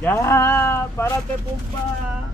Ya, párate, pompa.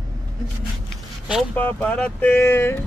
Pompa, párate.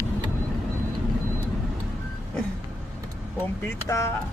Pompita.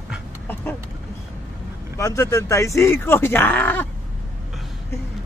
Van 75, ya.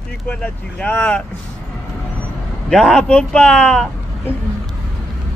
Hijo de la chingada. Ya, pompa.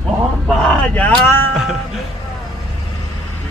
Pompa, ya.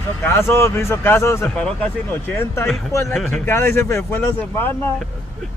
Hizo caso, me hizo caso, se paró casi en 80, hijo de la chingada, y se me fue la semana.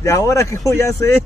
¿Y ahora qué voy a hacer?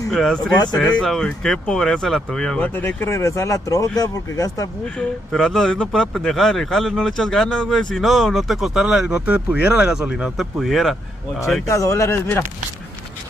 Me das tristeza, güey. Qué pobreza la tuya, Voy a güey. tener que regresar a la troca porque gasta mucho. Pero andas haciendo pura pendejada en el jale, no le echas ganas, güey. Si no, no te costara la, no te pudiera la gasolina, no te pudiera. 80 dólares, mira.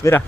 Mira.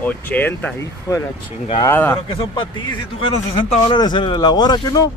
80, hijo de la chingada. Pero que son para ti, si tú ganas 60 dólares en la hora, ¿qué no?